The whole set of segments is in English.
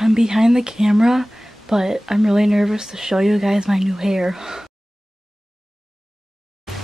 I'm behind the camera, but I'm really nervous to show you guys my new hair.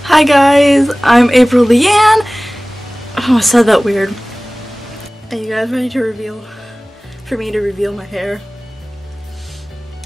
Hi guys, I'm April Leanne. Oh, I said that weird. Are you guys ready to reveal, for me to reveal my hair?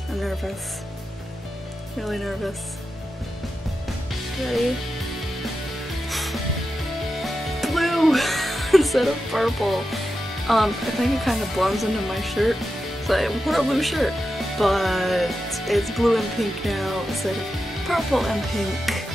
I'm nervous. Really nervous. Ready? Blue instead of purple. Um, I think it kind of blends into my shirt. I wore a blue shirt. But it's blue and pink now instead of purple and pink.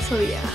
So yeah.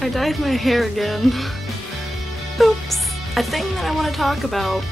I dyed my hair again. Oops. A thing that I want to talk about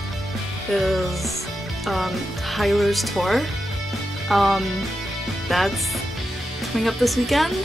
is um, Tyler's tour. Um, that's coming up this weekend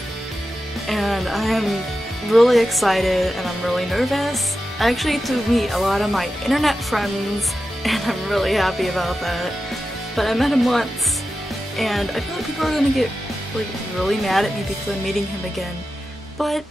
and I am really excited and I'm really nervous. I actually to meet a lot of my internet friends and I'm really happy about that. But I met him once and I feel like people are gonna get like really mad at me because I'm meeting him again. But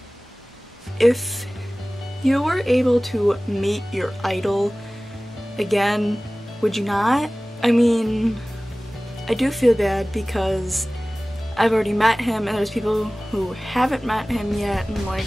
if you were able to meet your idol again, would you not? I mean, I do feel bad because I've already met him and there's people who haven't met him yet and like,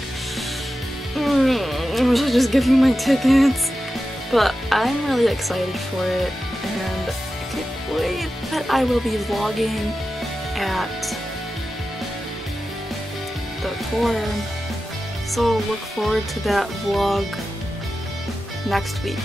mm, I should just give you my tickets. But I'm really excited for it and I can't wait that I will be vlogging at the forum. So look forward to that vlog next week.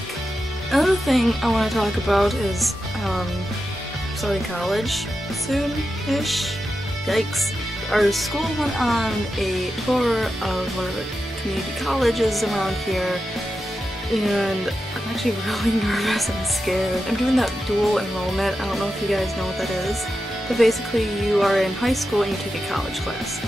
Another thing I want to talk about is um, starting college soon-ish. Yikes. Our school went on a tour of one of the community colleges around here and I'm actually really nervous and scared. I'm doing that dual enrollment. I don't know if you guys know what that is. But basically you are in high school and you take a college class.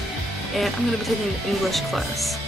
And I'm going to be taking an English class.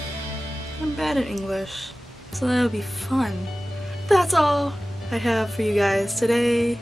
I'm bad at English, so that'll be fun. That's all I have for you guys today.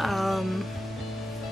Um,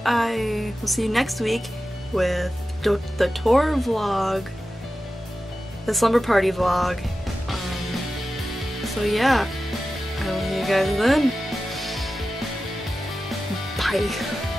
I will see you next week with the tour vlog, the slumber party vlog. So yeah, I will see you guys then. Bye.